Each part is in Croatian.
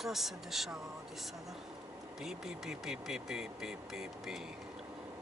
Šta se dešava ovdje sada? Pi, pi, pi, pi, pi, pi, pi, pi, pi.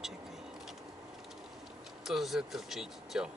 Čekaj. To se trčići, ćao.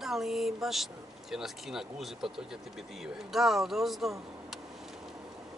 Da li baš... Će nas kina guzi, pa to će ti biti dive. Da, od ozdo.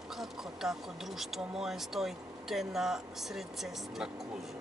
Kako tako društvo moje stojite na sred ceste? Na kuzu.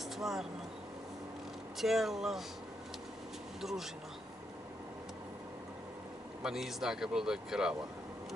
Stvarno. Cijela družina. Ma ni znaka bilo da je krava,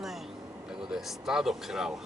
Ne. Nego da je stado krava.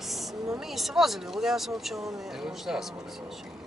Smo mi se vozili ovdje, ja sam uopće ovo ne... Nego šta smo nego mi?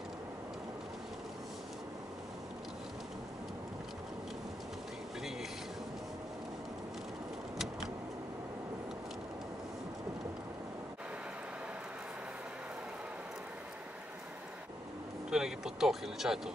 Tu je neki potok ili čaj to?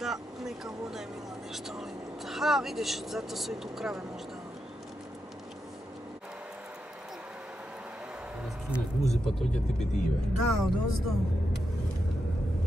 Da, neka voda je bila nešto, ali... Ha, vidiš, zato su i tu krave možda. Nas kina guzi, pa to će ti biti dive. Da, od ozdo.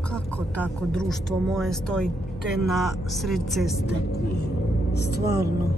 Kako tako društvo moje stojite na sred ceste? Na kuzu. Stvarno.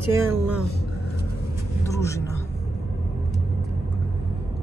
Cijela družina.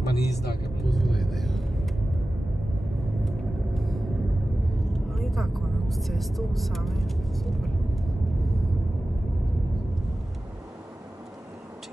Ma ni znaka pozgledaju. Ali tako, ono, uz cestu sami. Super. Znači,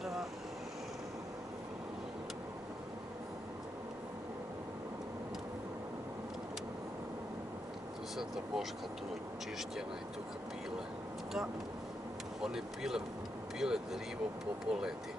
Drva. Tu sad ta boška tu čišćena i tu pile. Da, One pile, pile drivo po poleti.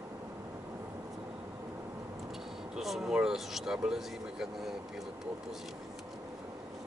Tu su Ovo. mora da su štabile zime kad ne pile po, po zimi.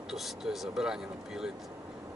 To, se- to je zabranjeno pilit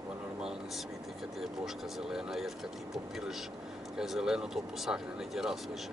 u normalne svite kad je boška zelena, jer kad ti popiliš kad je zeleno to posahne, neće ras više.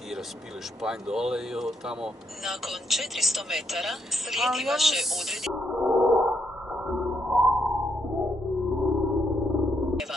Ti raspiliš panj dole i tamo Nakon 400 metara slijedi ja vaše odredi...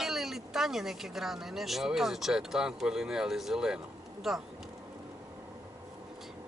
Ili ili tanje neke grane, nešto nema tako. veze če je tanko ili ne, ali zeleno. Da.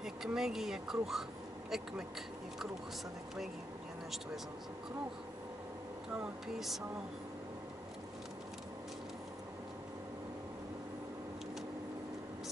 Ekmegi je kruh. Ekmek je kruh. Sad ekmegi je nešto vezano za kruh. Tamo je pisalo.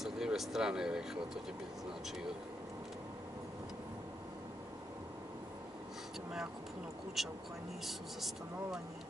Sa lijeve strane je rekao, to će biti znači Ima jako puno kuća u koje nisu za stanovanje.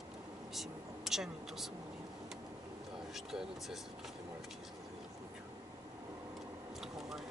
Mislim, općenito svugdje. da, i što je na cesti, tu ti mora kisliti za kuću. Ovaj,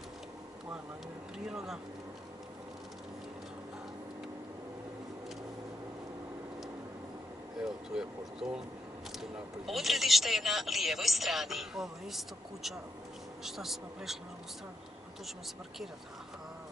pojela ju je priroda. Evo, tu je portol. Odredište je na lijevoj strani. Ovo je isto kuća. Šta smo prešli na ovu stranu? A tu ćemo se parkirati. Aha.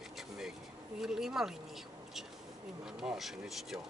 Ekmegi. Ili ima li njih uopće? Ima. Maši, neće ćo.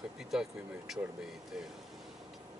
Kaj pita ako imaju čorbe i te...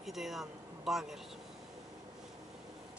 Ide jedan bager.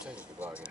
Čaj neki bager.